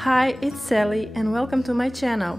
Hi, it's Sely and welcome to my channel.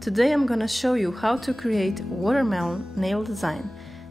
Today I'm gonna show you how to create watermelon nail design.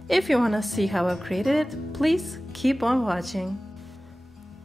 If you wanna see how I created it, please keep on watching.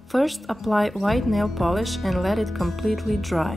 First apply white nail polish and let it completely dry.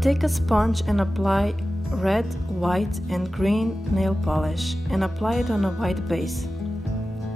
Take a sponge and apply red, white and green nail polish and apply it on a white base.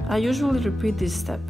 I usually repeat this step.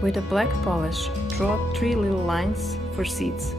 With a black polish, draw three little lines for seeds.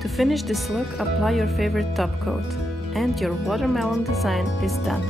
To finish this look, apply your favorite top coat and your watermelon design is done.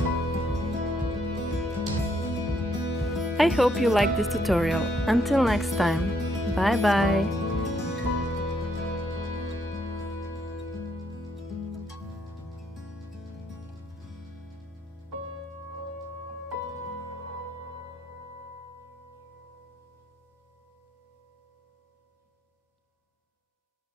I hope you liked this tutorial. Until next time, bye bye!